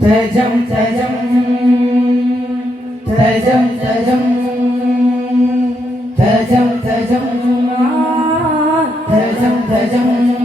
തജം തജം തജം തജം തജം തജം തജം തജം.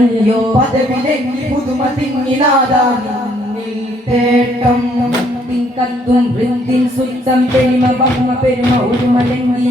അകമിനറിവിനുറവതാരനിയോ പദവിലെങ്കിൽ പുതുമതിങ്ങിനാദാനിൽ തേട്ടം. കത്തും വൃന്ദിൻ സുത്തം പെരുമ ബഹുമ പെരുമ ഒരുമലങ്കി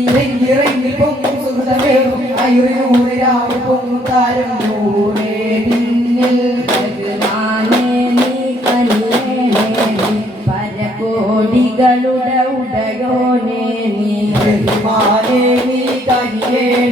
ഇറങ്ങി പൊങ്ങും സുഹൃതമേറും. അയുറിനൂറിരാവ് പൊങ്ങും താരം. നൂറേ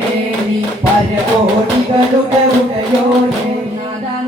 ഉടയോനേ പരകോടികളുടെ ഉടയോനേ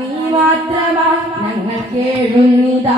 നീ മാത്രമായി ഞങ്ങൾ കേഴുന്നിതാ.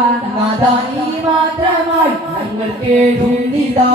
നീ മാത്രമായി ഞങ്ങൾ കേഴുന്നിതാ.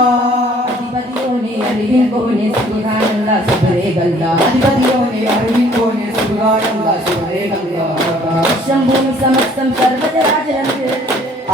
അധിപതിയോനെ അറിവിൻ പോനെ സുഖാനുള്ള സുഖരേഖല്ല. അധിപതിയോനെ അറിവിൻ പോനെ സുഖാനുള്ള സുഖരേഖല്ല. ആകാശം ഭൂമി സമസ്തം സർവജരാജനത്തിൽ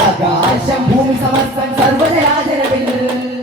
ആകാശം ഭൂമി സമസ്തം സർവജരാജനത്തിൽ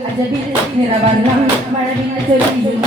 അജബിൽ നിറവർണം മഴവില്ല ചൊല്ലിയും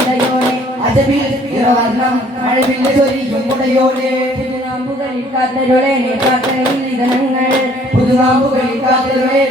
അജബിൽ ഇറവർണം മഴവില്ല ചൊരിയും പുടയോലെ പുതുനാമ്പുകളിൽ കാത്തരുടെ കാത്തനയിൽ നിധനങ്ങൾ പുതുനാമ്പുകളിൽ കാത്തരുടെ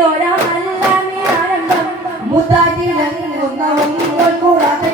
കേട്ടോരാ നല്ല ആനന്ദം മുതാജിലൊന്ന ഒന്നുകൾ കൂടാതെ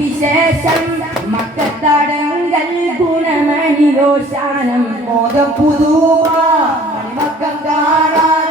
വിശേഷം മക്കത്തടങ്കൽ ഗുണമണിയോശാനം മോദം പുതുമ മക്കം കാണാൻ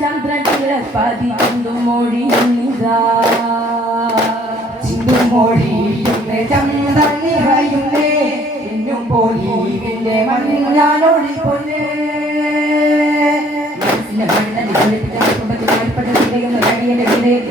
ചന്ദ്രൻ പതിക്കുന്നു മൊഴി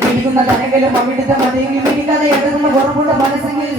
ഇരിക്കുന്നതാണെങ്കിലും അവിടുത്തെ മതിയെങ്കിലും ഇരിക്കാതെ എടുക്കുന്ന കുറവുള്ള മനസ്സെങ്കിൽ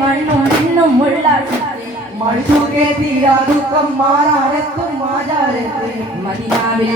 മണ്ണും മണ്ണുകെ തീരാ ദുഃഖം മാറാനെത്തും മാതാരത്തിൽ മതിയാവിൽ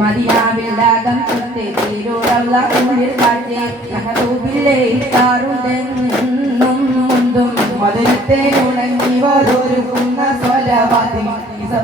മതിയാവിൽ ദാതം തൊട്ടേ തീരോടള്ള ഉള്ളിൽ കാറ്റേ ഞങ്ങളൂപില്ലേ താറുണ്ടെന്നും മുന്തും. മധുരത്തെ ഉണങ്ങി വരൊരുക്കുന്ന സ്വലവാതി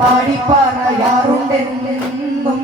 പാടിപ്പാറയാറുണ്ടെന്നും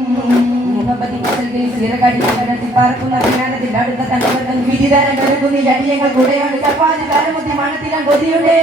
മുഹമ്മദ് മുസലിം സീറകാടി നഗരത്തിൽ പാർക്കുന്ന വിമാനത്തിൽ അടുത്ത തലവട്ടം വിധിതാരം കരുകുന്ന ജടിയങ്ങൾ കൂടെയാണ്. കപ്പാതി താരമുത്തി മണത്തിലാം കൊതിയുടെ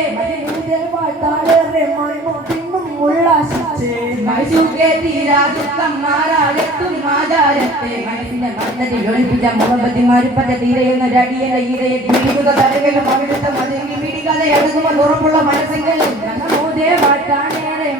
ീരയെന്ന രടിയെന്ന ഈരയെ പിടിക്കുന്ന തലകളും അവിടുത്തെ മതിങ്ങി പിടിക്കാതെ അടുക്കുമ്പോൾ ഉറപ്പുള്ള മനസ്സെങ്കിലും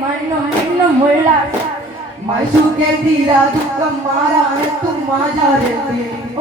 മണ്ണും മണ്ണും ഉള്ള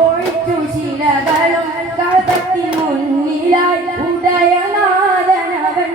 ഒഴിച്ചു ശിലകളും കഥയ്ക്ക് മുന്നിലായി ഉദയനാഥനവൻ.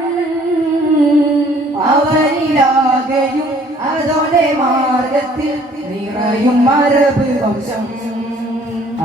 അവരിലാകെയും അതോടെ മാർഗത്തിൽ നിറയും മരബ് വംശം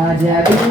അജബിൽ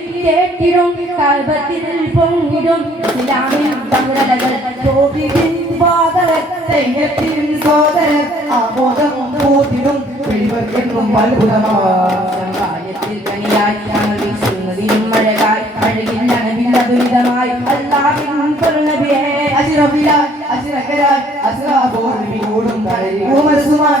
കൽബത്തിൽ പൊങ്ങിടും. ഇസ്ലാമിൽ തങ്ങളകൾ ചോദിക്കും പാതരത്തെയ്യത്തിനും സോദരൻ ആമോദം പോതിടും വെളിവർക്കെന്നും അത്ഭുതമായത്തിൽ കനിയായി ഞങ്ങൾ വീശുന്നതിനും മഴകായി അഴകിൽ നനവില്ല ദുരിതമായി അല്ലാവിനും പൊരുളവിയെ അജിറബില അജിറകരാൽ അജിറോടും ഉമർസുമാൻ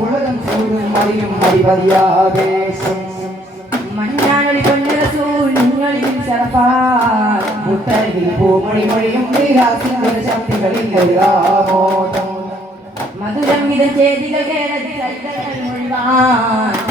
ഉലകം ചൂടും മറിയും മറിപതിയാവേശം. മഞ്ഞാനൊളി കൊണ്ട് ശറഫാൻ മുത്തരകിൽ പൂമൊഴി മൊഴിയും നീരാസിന്റെ ശക്തികളിൽ ആമോദം. മധുരം ഇത് ചേതികൾ കേരളത്തിൽ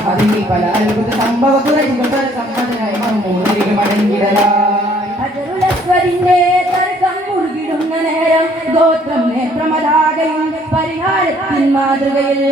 അതിൽ പല അത്ഭുത സംഭവ കുറച്ചുകൾ സമ്മതനായി മൂന്നിരിക മടങ്ങിടലായി അജറുലസ്വരിന്റെ തർക്കം മുറുകിടുന്ന നേരം ഗോത്രം നേത്രമതാകയും പരിഹാരത്തിൻ മാതൃകയിൽ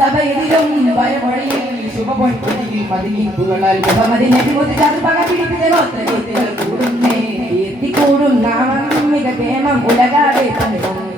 സഭയിലും വരമൊഴിയിൽ ശുഭപൊൻപൊടിയിൽ മതിനീക്കുകളാൽ മുഹമ്മദ് നബി മുത്ത് ചതുർപ്പക പിടിപ്പിച്ച ഗോത്രകീർത്തികൾ കൂടുന്നേ കീർത്തി കൂടും നാമം മിക കേമം ഉലകാതെ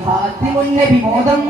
ഹാത്തിമുന്നബി മോദം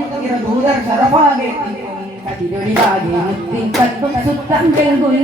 ദൂതർ ശരഫാകെ കതിരൊളിവാകെ മുത്തിൻ തത്വം സുത്തം തിങ്കൾ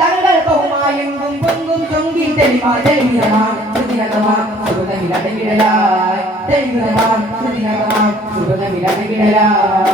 തങ്ങൾ ബഹുമായെങ്കും പൊങ്കും തൊങ്കി തെളിമാ തെളിവിതമാം സുദിനകമാം സുഗതമിലടകിടലായി തെളിവിതമാം സുദിനകമാം സുഗതമിലടകിടലായി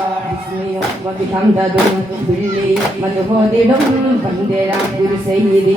വവിഹംദതും വിള്ളി മധുഹോതിടും വന്ദേരാം ഗുരു സൈദി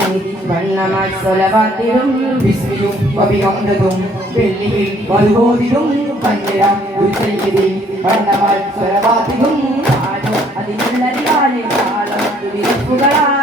വണ്ണമാൽ സ്വലവാത്തിടും വിസ്മിയും അഭിവന്നതും വെള്ളിയിൽ മധുബോധിലും പഞ്ഞരാം ഉച്ചയിതി വണ്ണമാൽ സ്വരവാതിലും പാടും അതിനുള്ളറിയാലെ താളം തുടിപ്പുകളാലെ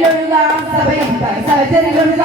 സഹചരിലൊഴുകാം സഭയിൽ സഹചരിലൊഴുക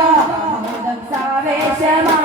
സാവേശമായി.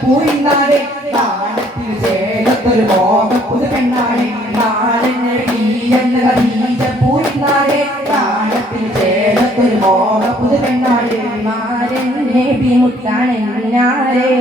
പൂയിന്നാടെ നാടത്തിൽ ചേലത്തൊരു മോഹ പുതു പെണ്ണാടെ. എന്ന വീഴന്ന് കതീജ പൂയിന്നാടെ നാടത്തിൽ ചേലത്തൊരു മോഹ പുതു പെണ്ണാടെ. മാരൻ നബി മുത്താണെന്നാരേ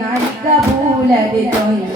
നായികപൂലതി തൊന്നാരേ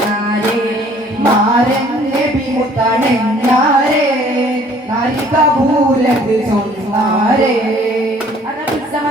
ചൊന്നാരെ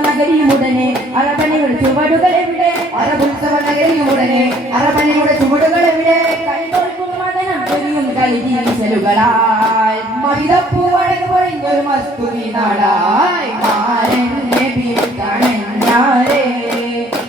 നഗരിയുടനെ അറബണികൾ ചുവടുകൾ എവിടെ? അറബുത്സവ നഗരിയുടനെ അറബണിയുടെ ചുവടുകൾ എവിടെ? കൈകോർക്കും മദനം പൊരിയും കളിജീവിച്ചലുകളായി മഹിതപ്പൂവഴക് പൊഴിഞ്ഞൊരു മസ്തുതി നാടായി. മാരൻ നബി കാണാരേ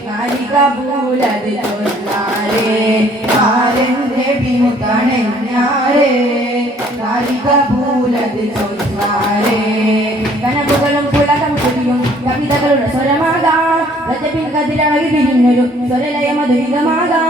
നായികപൂലതി തൊന്നാരേ മാരൻ നബി താരിക ഭൂലത് ചൊന്നാരെ കനവുകളും പുളകം ചൊരിയും കവിതകളുടെ സ്വരമാകാം. രജപിൻ കതിരഴകി പിരിഞ്ഞൊരു സ്വരലയ മധുരിതമാകാം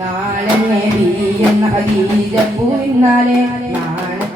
നാളെ നബി എന്ന ഹദീജ പൂവിന്നാലെ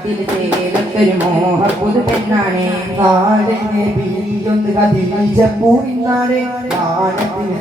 നാണത്തിൽ ചേലത്തൊരു മോഹ. പുതു പെണ്ണാണേ.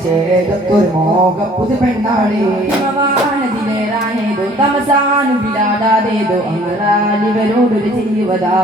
ചേരത്തൊരു മോഹ. പുതു പെണ്ണാടേ ഹിമവാനതിലേറാനേതോ തമസാനു വിടാതാതേതോ അമറാലിവരോടൊരു ചെയ്യുവതാ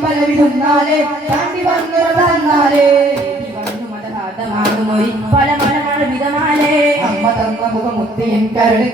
പള്ളി അമ്പലവിടുന്നാളെ താണ്ടി തന്നാളെ മതഹാതമാകുമൊരി പല മലമഴ വിധമാലേ അമ്മ തന്ന മുഖമുത്തിയൻ കരട്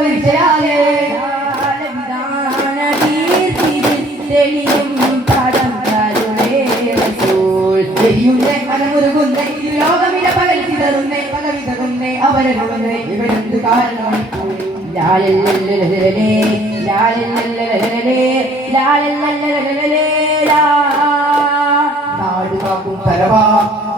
വിരിച്ചയാലേ ജാലവിധാന കീർത്തിയിൽ തെളിയും പാദം റസൂൽ. എരിയുന്നേ മനമുരുകുന്നേ ലോകമില പകൽ ചിതറുന്നേ പല വിതറുന്നേ അവരരുളുന്നേ ഇവരെന്ത് കാരണം ലാലല്ലല്ലലലലലേ, ലാലല്ലല്ലലലലലേ, ലാലല്ലല്ലലലലലേ, ലാ.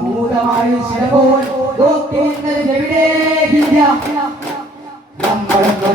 ഭൂതമായ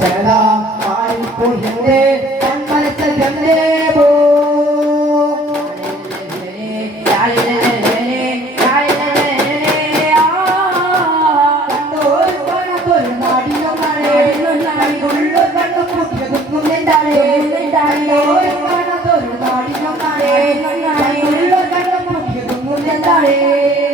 ജനത കൺമനത്തിൽ എന്തേ പോ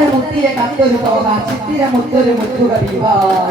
അത്തര മുത്തിയ കത്തൊരു തോക ചിത്തിര മുത്തൊരു മുത്തുക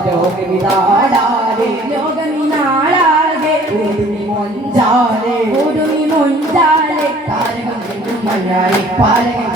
ലോകവിതാടാലേ ലോകമിനാളാകെ ഊടുമി മൊഞ്ചാലേ. ഓടുമി മൊഞ്ചാലെ. താരകം മിന്നും മഞ്ഞാടി പാലകൻ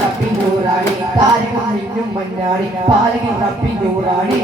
താരകം മഞ്ഞാടി തപ്പിഞ്ഞൂറാടി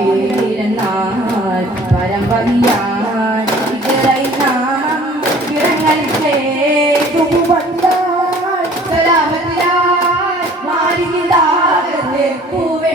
ാൽ പരമ്പറിയാൻ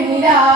എല്ലാ